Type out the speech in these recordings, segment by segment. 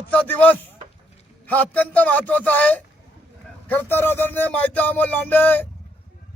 आजचा दिवस हा अत्यंत महत्त्वाचा आहे. खरंतर आदरणीय माहिती अमोल लांडे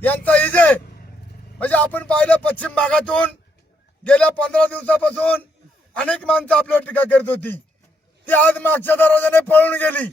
यांचा इजे म्हणजे आपण पाहिलं पश्चिम भागातून गेल्या पंधरा दिवसापासून अनेक माणसं आपल्यावर टीका करत होती. ती आज मागच्या दरवाजाने पळून गेली.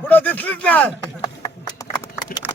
कुठं दिसलीच नाही.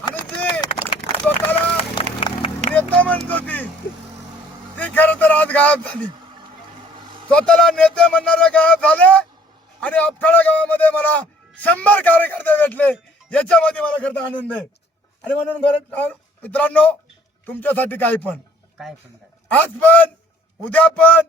आणि जी स्वतःला नेता म्हणत होती. ती खरं तर आज गायब झाली. स्वतःला नेते म्हणणारे गायब झाले. आणि अफखाडा गावामध्ये मला शंभर कार्यकर्ते भेटले. याच्यामध्ये मला खरं आनंद आहे. आणि म्हणून मित्रांनो तुमच्यासाठी काही पण. काय पण आज पण उद्या पण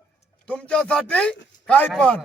तुमच्यासाठी काय पण.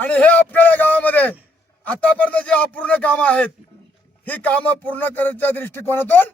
आणि हे आपल्या गावामध्ये आतापर्यंत जी अपूर्ण कामं आहेत ही कामं पूर्ण करण्याच्या दृष्टिकोनातून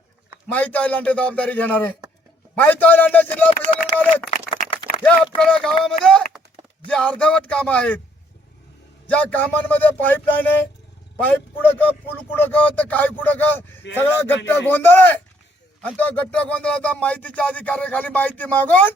माहिती लांडे जबाबदारी घेणार. आहे माहिती लांडे जिल्हा परिषद मालक या आपल्या गावामध्ये जे अर्धवट कामं आहेत ज्या कामांमध्ये पाईपलाईन आहे पाईप कुठं का पूल कुठं का तर काय कुठं का सगळा गट्टा गोंधळ आहे. आणि तो गट्टा गोंधळाचा माहितीच्या अधिकाऱ्याखाली माहिती मागून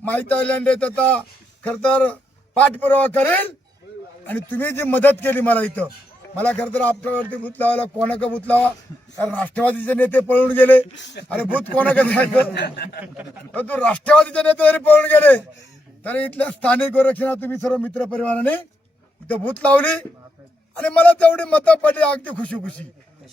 माहिती आयलंड त्याचा खर तर पाठपुरावा करेल. आणि तुम्ही जी मदत केली मला इथं मला खरं तर आपल्यावरती भूत लावायला कोणाका भूत लावा? कारण राष्ट्रवादीचे नेते पळून गेले. अरे भूत कोणाका परंतु राष्ट्रवादीचे नेते जरी पळून गेले तरी इथल्या स्थानिक गोरक्षणा तुम्ही सर्व मित्र परिवाराने इथं भूत लावली आणि मला तेवढी मतं पडली अगदी खुशी खुशी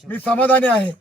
मी समाधानी आहे.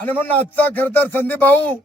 आणि म्हणून आजचा खर तर संदीप भाऊ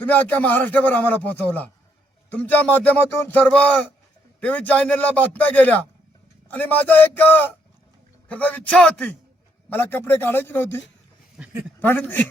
तुम्ही अख्ख्या महाराष्ट्रभर आम्हाला पोहोचवला. तुमच्या माध्यमातून सर्व टी व्ही चॅनलला बातम्या गेल्या. आणि माझा एक खरं इच्छा होती. मला कपडे काढायची नव्हती. पण मी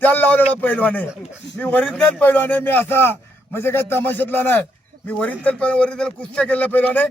त्याला लावलेला पैलवाने. मी ओरिजिनल पैलवाने मी असा म्हणजे काय तमाशातला नाही. मी ओरिजिनल वरिंदल कुस्त्या केल्या पहिल्याने.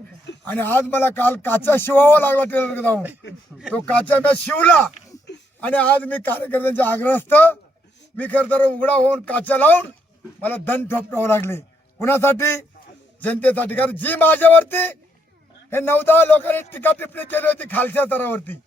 आणि आज मला काल काचा शिवावा लागला ट्रेलर जाऊन. तो काचा मी शिवला. आणि आज मी कार्यकर्त्यांच्या आग्रहस्थ मी खरं तर उघडा होऊन काचा लावून मला दंड ठोपटावं लागले. कुणासाठी? जनतेसाठी. कारण जी माझ्यावरती हे नऊ दहा लोकांनी टीका टिप्पणी केली होती खालच्या स्तरावरती.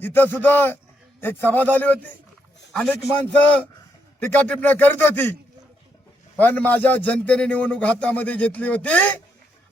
इथं सुद्धा एक सभा झाली होती. अनेक माणसं टीका टिप्पण्या करीत होती. पण माझ्या जनतेने निवडणूक हातामध्ये घेतली होती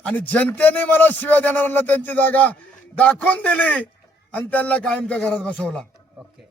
आणि जनतेने मला शिव्या देणाऱ्यांना त्यांची जागा दाखवून दिली आणि त्यांना कायमच्या घरात बसवला. ओके.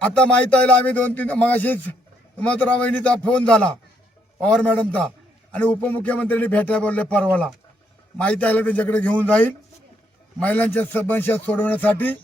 आता माहीत आहे आम्ही दोन तीन मगाशीच सुमत्रा वहिनीचा फोन झाला पवार मॅडमचा. आणि उपमुख्यमंत्र्यांनी भेटायला बोलले परवाला. माहिती आहे त्यांच्याकडे घेऊन जाईल. महिलांच्या समस्या सोडवण्यासाठी.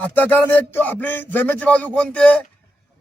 आता कारण एक तो आपली जमेची बाजू कोणती आहे?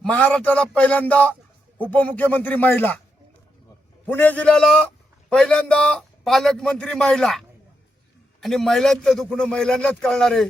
महाराष्ट्राला पहिल्यांदा उपमुख्यमंत्री महिला. पुणे जिल्ह्याला पहिल्यांदा पालकमंत्री महिला. आणि महिलांचं दुखणं महिलांनाच कळणार आहे.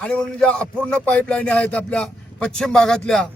आणि म्हणून ज्या अपूर्ण पाईपलाईन आहेत आपल्या पश्चिम भागातल्या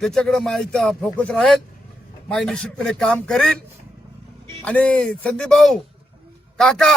त्याच्याकडे माईचा फोकस राहील. माई निश्चितपणे काम करील. आणि संदीप भाऊ काका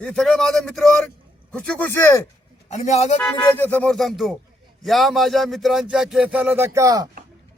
हे सगळं माझ्या मित्रवर खुशी खुशी आहे. आणि मी आजच मीडियाच्या समोर सांगतो या माझ्या मित्रांच्या केसाला धक्का.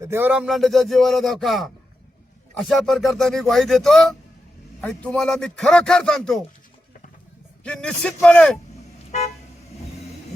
तर देवराम लांडेच्या जीवाला धोका. अशा प्रकारचा मी ग्वाही देतो आणि तुम्हाला मी खरोखर सांगतो की निश्चितपणे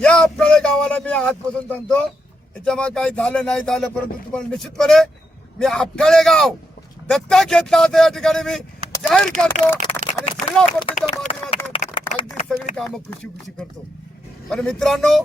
या आपल्या गावाला मी आजपासून सांगतो याच्यामुळे काही झालं नाही झालं परंतु तुम्हाला निश्चितपणे मी आपटाळे गाव दत्ता घेतला होता या ठिकाणी मी जाहीर करतो आणि जिल्हा परिषदेच्या माध्यमातून अगदी सगळी कामं खुशी खुशी करतो. पण मित्रांनो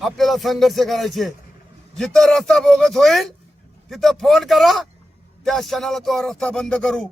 आपल्याला संघर्ष करायचे जिथं रस्ता बोगस होईल तिथं फोन करा. त्या क्षणाला तो रस्ता बंद करू.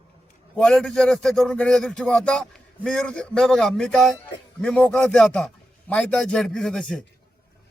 क्वालिटीचे रस्ते करून घेण्याच्या दृष्टिकोन आता मी विरोधी- बघा मी काय मी मोकळाच आहे आता. माहीत आहे झेडपी तसे.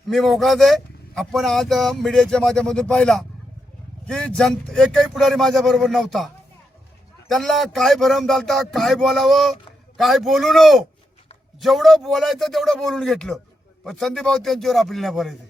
मी मोकळाच आहे. आपण आज मीडियाच्या माध्यमातून पाहिला की जन एकही पुढारी माझ्याबरोबर नव्हता. त्यांना काय भरम झालता काय बोलावं काय बोलू न. जेवढं बोलायचं तेवढं बोलून घेतलं. पण संदीप भाऊ त्यांच्यावर आपली नाही बोलायचं.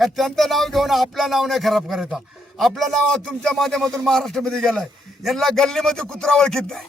या त्यांचं नाव घेऊन आपलं नाव नाही खराब करायचा आपला नाव तुमच्या माध्यमातून महाराष्ट्रामध्ये गेलाय. यांना गल्लीमध्ये कुत्रा ओळखीत नाही.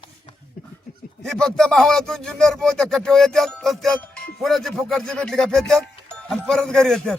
ही फक्त मावळातून जुन्नर पो त्या कट्ट्यावर येतात बसतात पुण्याची फुकटची भेटली का पेतात आणि परत घरी येतात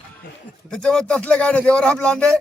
त्याच्यामुळे तसले गाड्या देवराम लांडे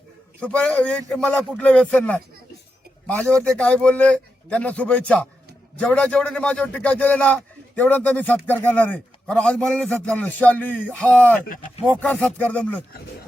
सुपर एक मला कुठलं व्यसन नाही. माझ्यावर ते काय बोलले त्यांना शुभेच्छा. जेवढ्या जेवढ्याने माझ्यावर टीका केले ना तेवढ्यांचा मी सत्कार करणार आहे. कारण आज मला नाही सत्कार शाली हार मोकार सत्कार जमलं.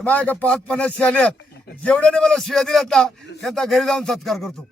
माझ्या का पाच पन्नास शाली आहेत. जेवढ्याने मला शिव्या दिल्यात ना त्यांचा घरी जाऊन सत्कार करतो.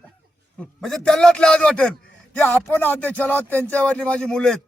म्हणजे त्यांनाच लाज वाटेल की आपण अध्यक्षाला त्यांच्यावरली माझी मुलं आहेत.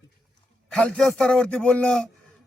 खालच्या स्तरावरती बोलणं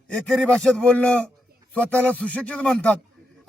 एकेरी भाषेत बोलणं स्वतःला सुशिक्षित म्हणतात.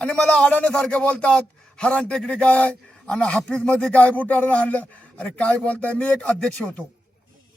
आणि मला अडाण्यासारखं बोलतात हरण टेकडी काय आणि हाफिजमध्ये काय बुटाडून आणलं अरे काय बोलताय मी एक अध्यक्ष होतो.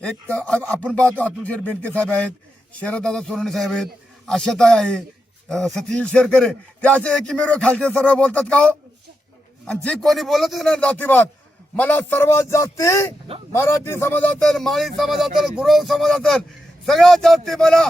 एक तर आपण पाहतो अतुल शेठ बेनके साहेब आहेत शरददादा सोनवणे साहेब आहेत आशाताय आहे सतीश शेरकरे ते असे एकमेव खालचे सर्व बोलतात का हो? आणि जी कोणी बोलतच नाही जातीवाद मला सर्वात जास्ती मराठी समाजातील माळी समाजातील गुरव समाजातील सगळ्यात जास्ती मला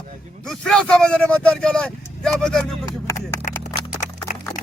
दुसऱ्या समाजाने मतदान केलंय त्याबद्दल मी खुशी खुशी आहे.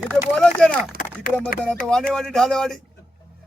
इथे बोलायचे ना इकडे मतदान आता वाणेवाडी ढालेवाडी.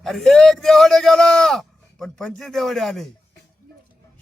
अरे एक देवाडे गेला पण पंचवीस देवाडे आले.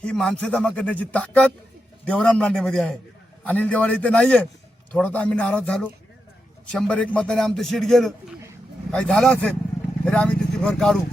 ही माणसं जमा करण्याची ताकद देवराम लांडेमध्ये आहे. अनिल देवाडे इथे नाहीये. थोडं तर आम्ही नाराज झालो. शंभर एक मताने आमचं शीट गेलं. काही झालं असेल तरी आम्ही त्याची भर काढू.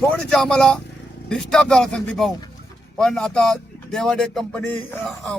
थोडीशी आम्हाला डिस्टर्ब झाला संदीप भाऊ. पण आता देवाडे कंपनी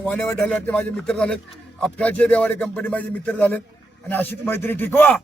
वानेवाड ढाल्यावरती माझे मित्र झालेत. आपटाचे देवाडे कंपनी माझे मित्र झालेत. आणि अशीच मैत्री टिकवा.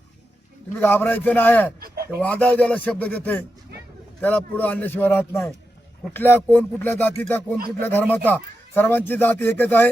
तुम्ही घाबरायचं नाही आहे. वादळ ज्याला शब्द देते त्याला पुढं आणल्याशिवाय राहत नाही. कुठल्या कोण कुठल्या जातीचा कोण कुठल्या धर्माचा सर्वांची जात एकच आहे.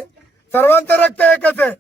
सर्वांचं रक्त एकच आहे.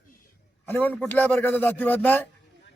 आणि म्हणून कुठल्या प्रकारचा जातीवाद नाही.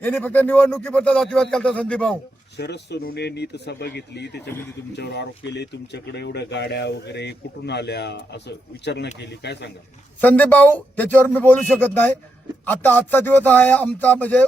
यांनी फक्त निवडणुकीपुरता जातीवाद करता संदीप भाऊ. शरद सोनवणे यांनी तर सभा घेतली. त्याच्यामध्ये तुमच्यावर आरोप केले तुमच्याकडे एवढ्या गाड्या वगैरे कुठून आल्या असं विचारणा केली. काय सांगा? संदीप भाऊ त्याच्यावर मी बोलू शकत नाही. आता आजचा दिवस आहे आमचा म्हणजे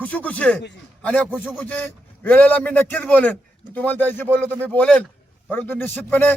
खुशीखुशी आहे. आणि या खुशीखुशी वेळेला मी नक्कीच बोलेन. मी तुम्हाला त्याशी बोललो तर मी बोलेल परंतु निश्चितपणे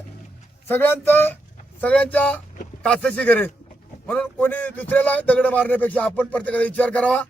सगळ्यांचं सगळ्यांच्या कासाशी गरज म्हणून कोणी दुसऱ्याला दगड मारण्यापेक्षा आपण प्रत्येकाचा विचार करावा.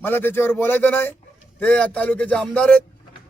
मला त्याच्यावर बोलायचं नाही. ते या तालुक्याचे आमदार आहेत.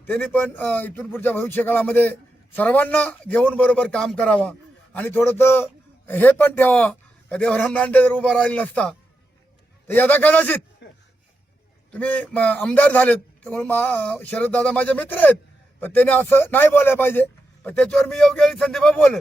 त्यांनी पण इथून पुढच्या भविष्यकाळामध्ये सर्वांना घेऊन बरोबर काम करावा. आणि थोडंसं हे पण ठेवा का देवराम नांडे जर उभा राहिला नसता तर यदा कदाचित तुम्ही म, आमदार झालेत. त्यामुळे मा शरद दादा माझे मित्र आहेत. पण त्याने असं नाही बोलायला पाहिजे. पण त्याच्यावर मी योग्य वेळी संदीपा बोलेन.